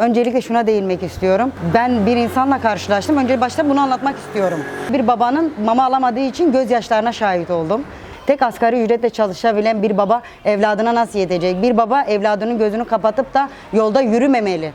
Öncelikle şuna değinmek istiyorum. Ben bir insanla karşılaştım. Önce başta bunu anlatmak istiyorum. Bir babanın mama alamadığı için gözyaşlarına şahit oldum. Tek asgari ücretle çalışabilen bir baba evladına nasıl yetecek? Bir baba evladının gözünü kapatıp da yolda yürümemeli.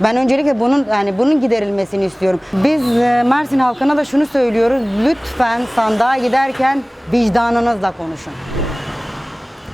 Ben öncelikle bunun yani bunun giderilmesini istiyorum. Biz e, Mersin halkına da şunu söylüyoruz. Lütfen sandığa giderken vicdanınızla konuşun.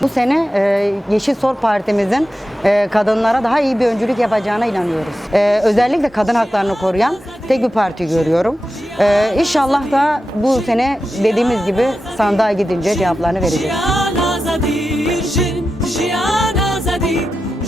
Bu sene e, Yeşil Sol Partimizin e, kadınlara daha iyi bir öncülük yapacağına inanıyoruz. E, özellikle kadın haklarını koruyan tek bir parti görüyorum. E, inşallah da bu sene dediğimiz gibi sandığa gidince cevaplarını vereceğiz.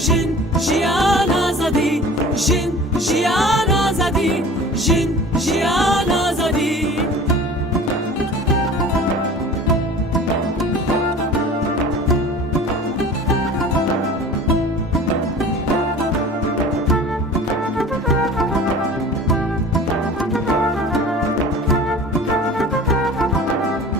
Jin, jiyan azadi, jin, jiyan azadi, jin,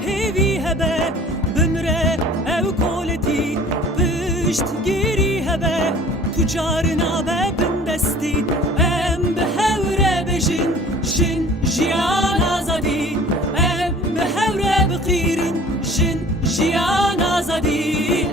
هیوی هبه بمره او کولتی پشت گیری هبه تو جارنا به بندستی ام به هوره بجین جن جیان آزادی ام به هوره بقیرین جن جیان آزادی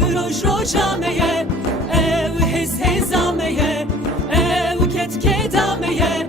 او روش رو جامعه او his hezameye Ev ketke dameye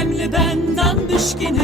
Emli benden düşkinin Jin ne be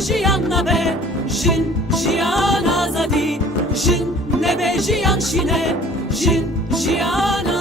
jiyan na be Jin jiyan azadi. Jin ne be jiyan şine Jin jiyan